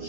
Bye.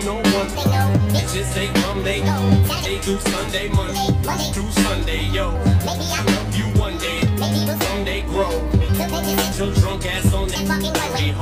do know one They know. Bitches they come, they Go. They do Sunday, Monday Monday. through Sunday, yo. Maybe I will. You one day, Maybe we'll someday grow. Pictures Your drunk ass on that Fucking runway.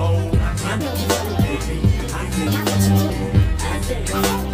I know you feel me. Not what you do.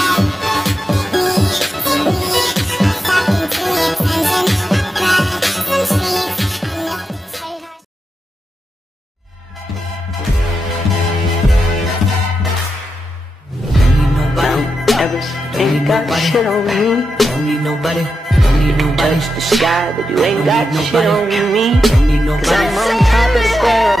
Ever ain't got shit on me. Don't need nobody. Don't need nobody. Touch the sky, but you ain't got shit on nobody. me. Don't need Cause. I'm on top of the world.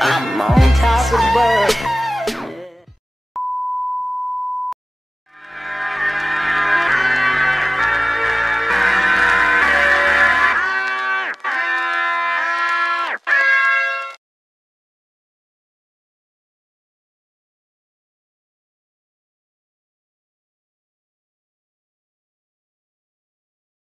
I'm on top of the world.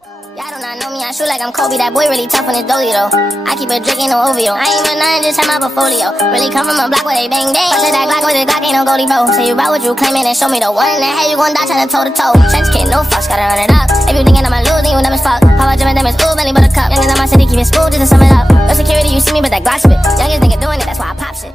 Y'all do not know me, I shoot like I'm Kobe. That boy really tough on his dolly though. I keep it drinking no OVO. I ain't with nothing, just have my portfolio. Really come from a block where they bang bang. Watch that Glock with the Glock, ain't no goalie bro. Say you about what you claiming and show me the one the head you gon' die trying to toe to toe. Trench kid, no fucks, gotta run it up. If you thinking I'ma lose, then you dumb as fuck. Jim and them is ooh, belly but a cup. Youngins in my city, keep it smooth just to sum it up. No security, you see me, but that Glock spit. Youngest nigga doing it, that's why I pop shit.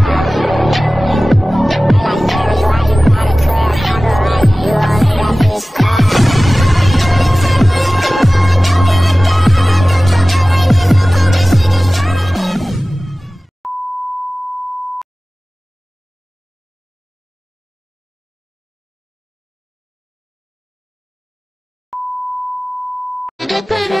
good, but